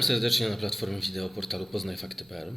Witam serdecznie na platformie wideo portalu poznajfakty.pl.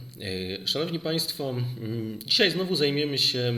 E, Szanowni Państwo, mm, dzisiaj znowu zajmiemy się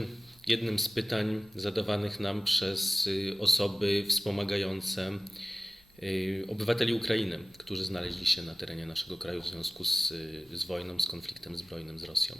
jednym z pytań zadawanych nam przez y, osoby wspomagające y, obywateli Ukrainy, którzy znaleźli się na terenie naszego kraju w związku z, y, z wojną, z konfliktem zbrojnym z Rosją.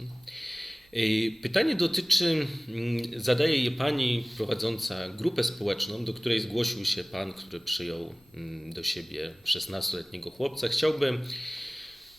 Pytanie dotyczy, mm, zadaje je pani prowadząca grupę społeczną, do której zgłosił się pan, który przyjął mm, do siebie 16-letniego chłopca. Chciałby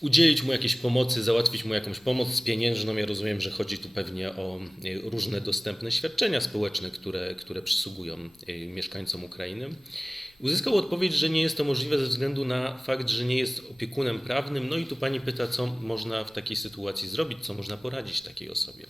udzielić mu jakiejś pomocy, załatwić mu jakąś pomoc pieniężną. Ja rozumiem, że chodzi tu pewnie o y, różne dostępne świadczenia społeczne, które, które przysługują y, mieszkańcom Ukrainy. Uzyskał odpowiedź, że nie jest to możliwe ze względu na fakt, że nie jest opiekunem prawnym. No i tu pani pyta, co można w takiej sytuacji zrobić, co można poradzić takiej osobie.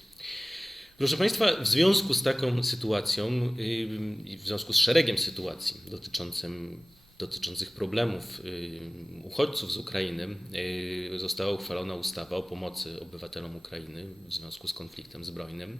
Proszę Państwa, w związku z taką sytuacją yy, w związku z szeregiem sytuacji dotyczącym, dotyczących problemów yy, uchodźców z Ukrainy yy, została uchwalona ustawa o pomocy obywatelom Ukrainy w związku z konfliktem zbrojnym.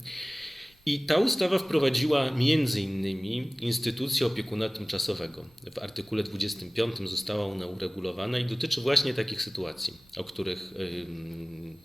I ta ustawa wprowadziła między innymi instytucję opiekuna tymczasowego. W artykule 25 została ona uregulowana i dotyczy właśnie takich sytuacji, o których,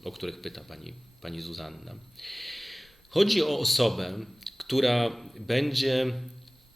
o których pyta pani, pani Zuzanna. Chodzi o osobę, która będzie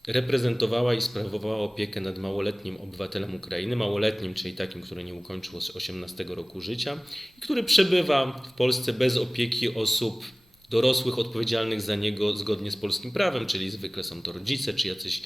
reprezentowała i sprawowała opiekę nad małoletnim obywatelem Ukrainy, małoletnim, czyli takim, który nie ukończył 18 roku życia i który przebywa w Polsce bez opieki osób dorosłych odpowiedzialnych za niego zgodnie z polskim prawem, czyli zwykle są to rodzice czy jacyś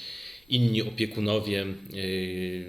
inni opiekunowie yy,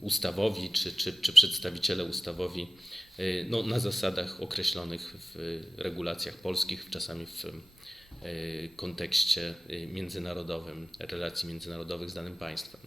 ustawowi czy, czy, czy przedstawiciele ustawowi yy, no, na zasadach określonych w regulacjach polskich, czasami w yy, kontekście międzynarodowym, relacji międzynarodowych z danym państwem.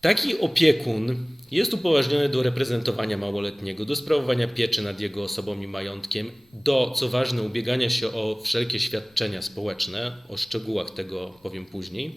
Taki opiekun jest upoważniony do reprezentowania małoletniego, do sprawowania pieczy nad jego osobą i majątkiem, do, co ważne, ubiegania się o wszelkie świadczenia społeczne. O szczegółach tego powiem później.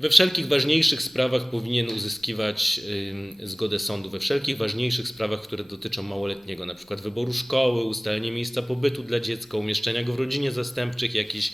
We wszelkich ważniejszych sprawach powinien uzyskiwać zgodę sądu, we wszelkich ważniejszych sprawach, które dotyczą małoletniego, przykład wyboru szkoły, ustalenie miejsca pobytu dla dziecka, umieszczenia go w rodzinie zastępczych, jakichś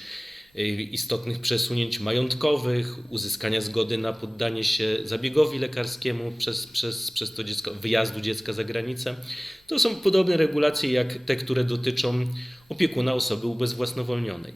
istotnych przesunięć majątkowych, uzyskania zgody na poddanie się zabiegowi lekarskiemu przez, przez, przez to dziecko, wyjazdu dziecka za granicę. To są podobne regulacje jak te, które dotyczą opiekuna osoby ubezwłasnowolnionej.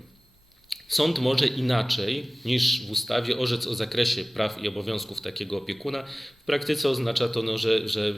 Sąd może inaczej niż w ustawie orzec o zakresie praw i obowiązków takiego opiekuna. W praktyce oznacza to, no, że, że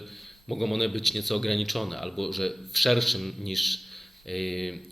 mogą one być nieco ograniczone albo że w szerszym niż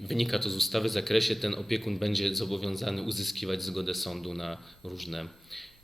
wynika to z ustawy w zakresie, ten opiekun będzie zobowiązany uzyskiwać zgodę sądu na różne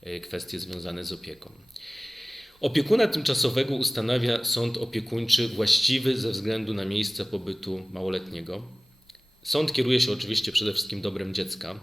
yy, kwestie związane z opieką. Opiekuna tymczasowego ustanawia sąd opiekuńczy właściwy ze względu na miejsce pobytu małoletniego. Sąd kieruje się oczywiście przede wszystkim dobrem dziecka.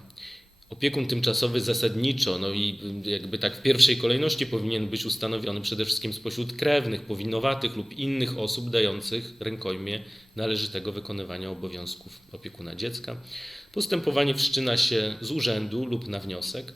Opiekun tymczasowy zasadniczo, no i jakby tak w pierwszej kolejności powinien być ustanowiony przede wszystkim spośród krewnych, powinowatych lub innych osób dających rękojmie należytego wykonywania obowiązków opiekuna dziecka. Postępowanie wszczyna się z urzędu lub na wniosek.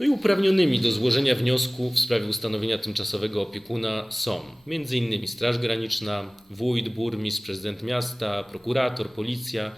No i uprawnionymi do złożenia wniosku w sprawie ustanowienia tymczasowego opiekuna są m.in. Straż Graniczna, wójt, burmistrz, prezydent miasta, prokurator, policja,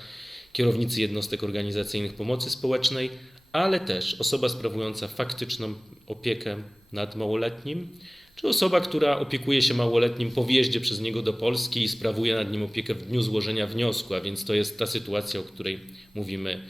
kierownicy jednostek organizacyjnych pomocy społecznej, ale też osoba sprawująca faktyczną opiekę nad małoletnim, czy osoba, która opiekuje się małoletnim po wjeździe przez niego do Polski i sprawuje nad nim opiekę w dniu złożenia wniosku, a więc to jest ta sytuacja, o której mówimy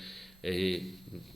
y,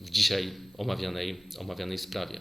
w dzisiaj omawianej, omawianej sprawie.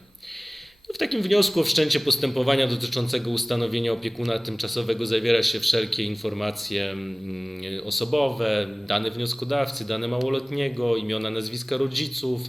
W takim wniosku o wszczęcie postępowania dotyczącego ustanowienia opiekuna tymczasowego zawiera się wszelkie informacje mm, osobowe, dane wnioskodawcy, dane małoletniego, imiona, nazwiska rodziców,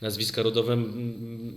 nazwiska rodowe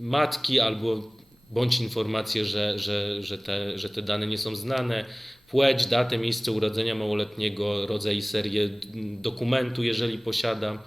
matki albo bądź informacje, że, że, że, te, że te dane nie są znane, płeć, datę, miejsce urodzenia małoletniego, rodzaj i serię dokumentu, jeżeli posiada.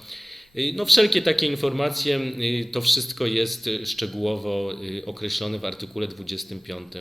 No wszelkie takie informacje, y, to wszystko jest szczegółowo y, określone w artykule 25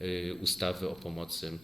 y, ustawy o pomocy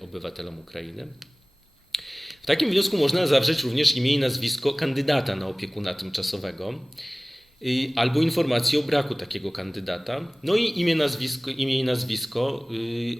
obywatelom Ukrainy. W takim wniosku można zawrzeć również imię i nazwisko kandydata na opiekuna tymczasowego albo informację o braku takiego kandydata, no i imię, nazwisko, imię i nazwisko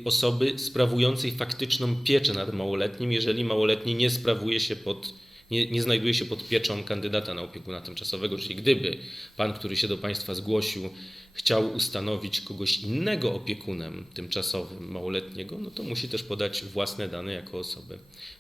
osoby sprawującej faktyczną pieczę nad małoletnim, jeżeli małoletni nie sprawuje się pod nie, nie znajduje się pod pieczą kandydata na opiekuna tymczasowego, czyli gdyby pan, który się do państwa zgłosił, chciał ustanowić kogoś innego opiekunem tymczasowym małoletniego, no to musi też podać własne dane jako osoby,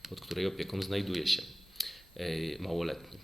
pod której opieką znajduje się e, małoletni.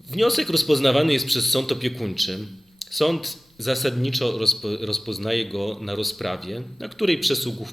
Wniosek rozpoznawany jest przez sąd opiekuńczy. Sąd zasadniczo rozpo, rozpoznaje go na rozprawie, na której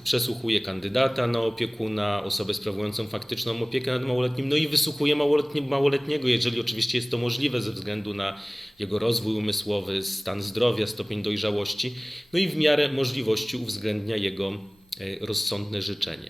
przesłuchuje kandydata na opiekuna, osobę sprawującą faktyczną opiekę nad małoletnim, no i wysłuchuje małoletni, małoletniego, jeżeli oczywiście jest to możliwe ze względu na jego rozwój umysłowy, stan zdrowia, stopień dojrzałości, no i w miarę możliwości uwzględnia jego e, rozsądne życzenie.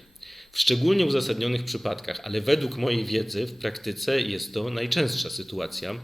W szczególnie uzasadnionych przypadkach, ale według mojej wiedzy w praktyce jest to najczęstsza sytuacja,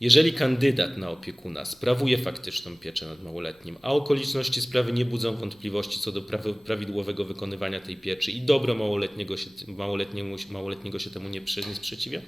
jeżeli kandydat na opiekuna sprawuje faktyczną pieczę nad małoletnim, a okoliczności sprawy nie budzą wątpliwości co do prawidłowego wykonywania tej pieczy i dobro małoletniego się, małoletniego, się temu nie, nie sprzeciwia,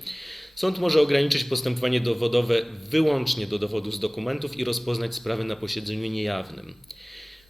sąd może ograniczyć postępowanie dowodowe wyłącznie do dowodu z dokumentów i rozpoznać sprawę na posiedzeniu niejawnym.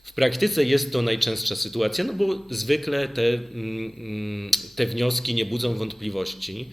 W praktyce jest to najczęstsza sytuacja, no bo zwykle te, mm, mm, te wnioski nie budzą wątpliwości.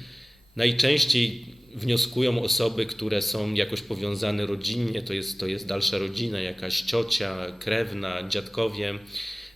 Najczęściej wnioskują osoby, które są jakoś powiązane rodzinnie, to jest, to jest dalsza rodzina, jakaś ciocia, krewna, dziadkowie,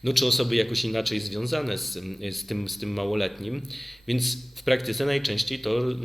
no czy osoby jakoś inaczej związane z, z, tym, z tym małoletnim. Więc w praktyce najczęściej to, y,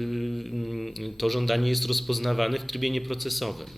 to żądanie jest rozpoznawane w trybie nieprocesowym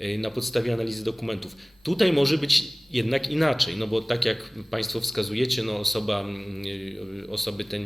y, na podstawie analizy dokumentów. Tutaj może być jednak inaczej, no bo tak jak Państwo wskazujecie, no osoba, y, osoby te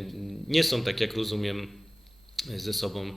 nie są, tak jak rozumiem, ze sobą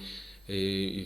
y,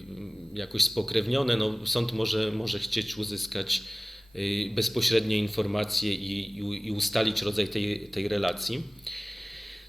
jakoś spokrewnione, no, sąd może, może chcieć uzyskać y, bezpośrednie informacje i, i, i ustalić rodzaj tej, tej relacji.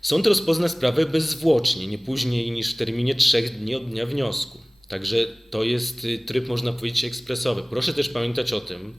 Sąd rozpozna sprawę bezzwłocznie, nie później niż w terminie trzech dni od dnia wniosku. Także to jest y, tryb, można powiedzieć, ekspresowy. Proszę też pamiętać o tym,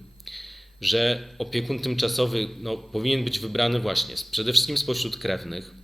że opiekun tymczasowy no, powinien być wybrany właśnie przede wszystkim spośród krewnych,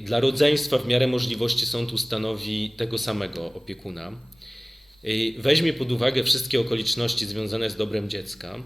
dla rodzeństwa w miarę możliwości sąd ustanowi tego samego opiekuna. Y, weźmie pod uwagę wszystkie okoliczności związane z dobrem dziecka.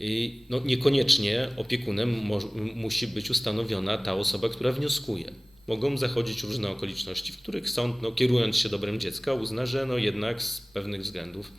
Y, no, niekoniecznie opiekunem musi być ustanowiona ta osoba, która wnioskuje. Mogą zachodzić różne okoliczności, w których sąd, no, kierując się dobrem dziecka, uzna, że no, jednak z pewnych względów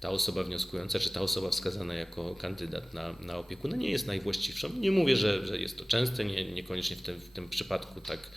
ta osoba wnioskująca, czy ta osoba wskazana jako kandydat na, na opiekuna nie jest najwłaściwszą. Nie mówię, że, że jest to częste, nie, niekoniecznie w tym, w tym przypadku tak,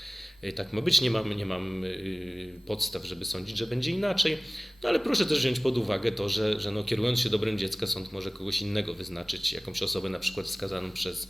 tak ma być, nie mam, nie mam y, podstaw, żeby sądzić, że będzie inaczej, no ale proszę też wziąć pod uwagę to, że, że no, kierując się dobrem dziecka, sąd może kogoś innego wyznaczyć, jakąś osobę na przykład wskazaną przez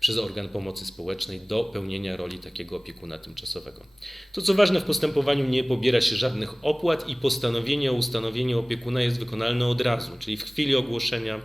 przez organ pomocy społecznej do pełnienia roli takiego opiekuna tymczasowego. To co ważne, w postępowaniu nie pobiera się żadnych opłat i postanowienie o ustanowieniu opiekuna jest wykonalne od razu, czyli w chwili ogłoszenia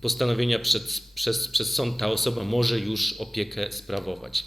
postanowienia przed, przez, przez sąd ta osoba może już opiekę sprawować.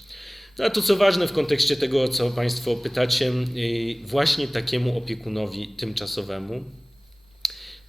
No a to co ważne w kontekście tego, co Państwo pytacie, y, właśnie takiemu opiekunowi tymczasowemu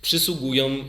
przysługują,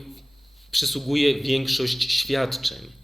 przysługuje większość świadczeń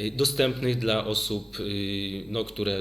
Y, dostępnych dla osób, y, no, które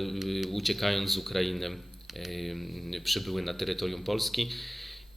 uciekając z Ukrainy przybyły na terytorium Polski.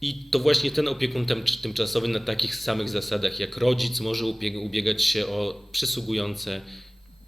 I to właśnie ten opiekun tymczasowy na takich samych zasadach jak rodzic może ubiegać się o przysługujące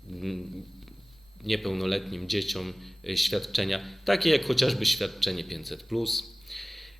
mm, niepełnoletnim dzieciom świadczenia, takie jak chociażby świadczenie 500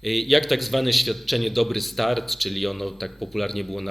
Y, jak tak zwane świadczenie Dobry Start, czyli ono tak popularnie było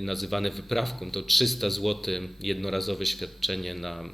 nazywane wyprawką, to 300 zł jednorazowe świadczenie na,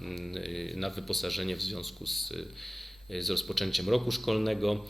y, na wyposażenie w związku z, y, z rozpoczęciem roku szkolnego.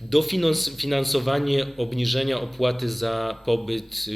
Dofinansowanie obniżenia opłaty za pobyt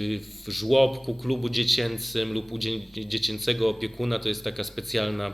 w żłobku, klubu dziecięcym lub u dziecięcego opiekuna to jest taka specjalna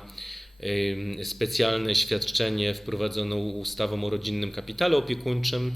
specjalne świadczenie wprowadzoną ustawą o rodzinnym kapitale opiekuńczym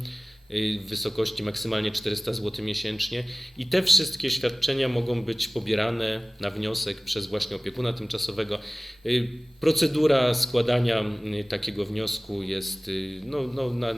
w wysokości maksymalnie 400 zł miesięcznie i te wszystkie świadczenia mogą być pobierane na wniosek przez właśnie opiekuna tymczasowego. Y, procedura składania y, takiego wniosku jest, y, no, no, na,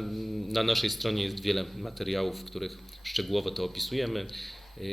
na naszej stronie jest wiele materiałów, w których szczegółowo to opisujemy.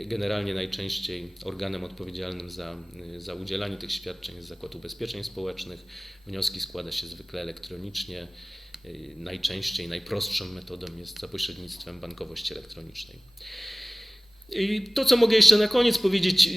Generalnie najczęściej organem odpowiedzialnym za, za udzielanie tych świadczeń jest Zakład Ubezpieczeń Społecznych. Wnioski składa się zwykle elektronicznie. Y, najczęściej najprostszą metodą jest za pośrednictwem bankowości elektronicznej. I To, co mogę jeszcze na koniec powiedzieć,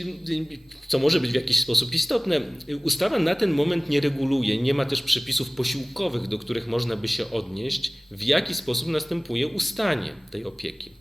co może być w jakiś sposób istotne, ustawa na ten moment nie reguluje, nie ma też przepisów posiłkowych, do których można by się odnieść, w jaki sposób następuje ustanie tej opieki.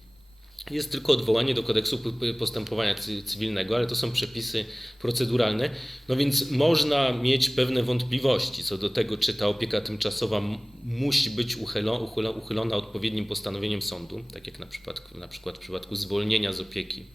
Jest tylko odwołanie do kodeksu postępowania cy- cywilnego, ale to są przepisy proceduralne, no więc można mieć pewne wątpliwości co do tego, czy ta opieka tymczasowa musi być uchylo, uchylo, uchylona odpowiednim postanowieniem sądu, tak jak na przykład, na przykład w przypadku zwolnienia z opieki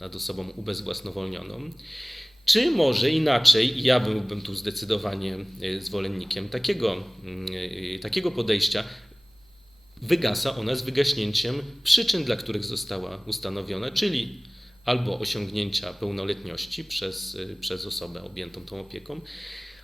nad osobą ubezwłasnowolnioną. Czy może inaczej, ja byłbym tu zdecydowanie e, zwolennikiem takiego, mm, e, takiego podejścia, wygasa ona z wygaśnięciem przyczyn, dla których została ustanowiona, czyli albo osiągnięcia pełnoletności przez, y, przez osobę objętą tą opieką,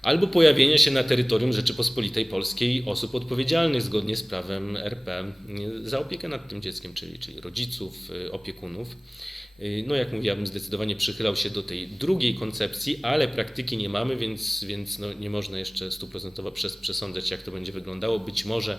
albo pojawienia się na terytorium Rzeczypospolitej Polskiej osób odpowiedzialnych zgodnie z prawem RP y, za opiekę nad tym dzieckiem, czyli, czyli rodziców, y, opiekunów. No, jak mówiłem, zdecydowanie przychylał się do tej drugiej koncepcji, ale praktyki nie mamy, więc, więc no, nie można jeszcze stuprocentowo przes- przesądzać, jak to będzie wyglądało. Być może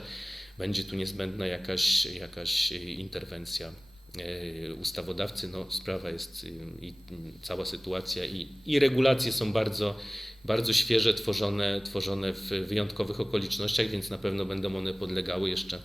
będzie tu niezbędna jakaś, jakaś interwencja y, ustawodawcy. No, sprawa jest y, i cała sytuacja i, i regulacje są bardzo, bardzo świeże, tworzone, tworzone w wyjątkowych okolicznościach, więc na pewno będą one podlegały jeszcze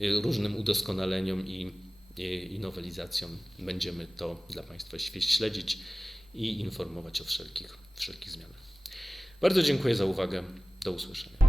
y, różnym udoskonaleniom i, i, i nowelizacjom. Będziemy to dla Państwa śledzić i informować o wszelkich, wszelkich zmianach. Bardzo dziękuję za uwagę. Do usłyszenia.